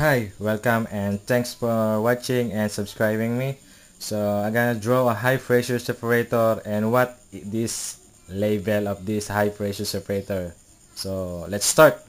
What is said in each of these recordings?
Hi, welcome and thanks for watching and subscribing me. So I'm gonna draw a high pressure separator and what this label of this high pressure separator. So let's start.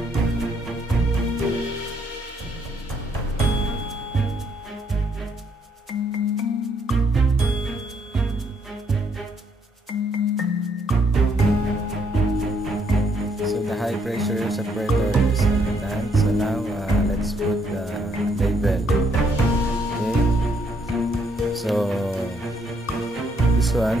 One.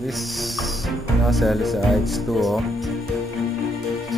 This nozzle is a H2O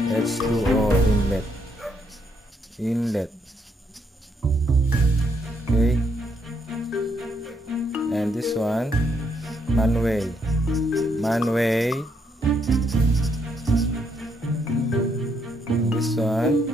H2O inlet. Inlet. Okay. And this one manway manway this one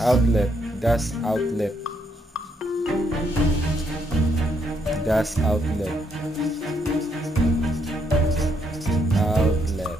outlet. Gas outlet gas outlet. Outlet.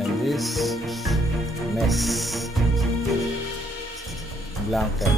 And this mesh. Blanket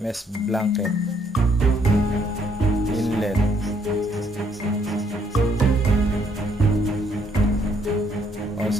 mesh blanket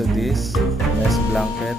also this mesh blanket.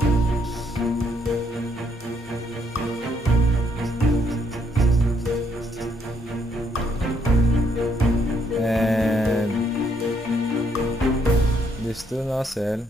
And this two nozzle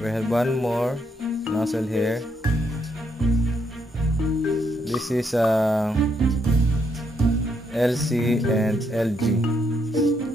we have one more nozzle here. This is uh, LC and LG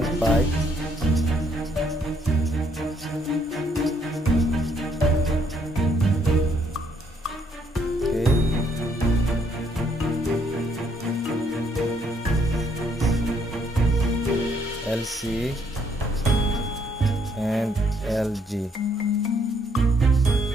pipe LC and LG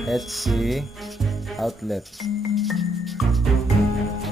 HC outlet.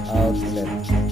Outlet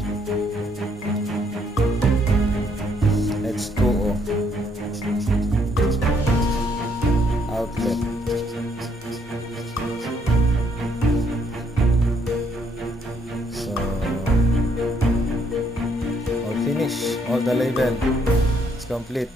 complete.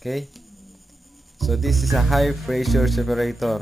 Okay? So this is a high pressure separator.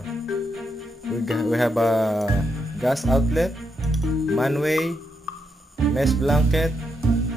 We, we have a gas outlet manway mesh blanket.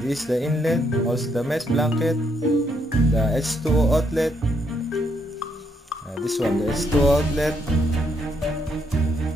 This is the inlet also the mesh blanket the H2O outlet. Uh, this one the H2O outlet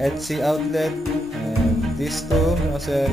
HC outlet and these two nozzle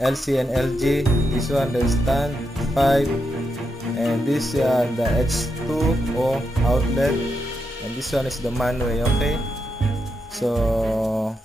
LC and LG this one the stand pipe and this uh, the H2O outlet. And this one is the manway okay? So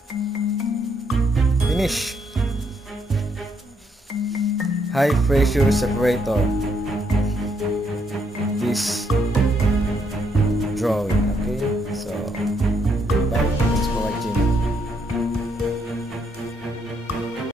finish. High pressure separator. This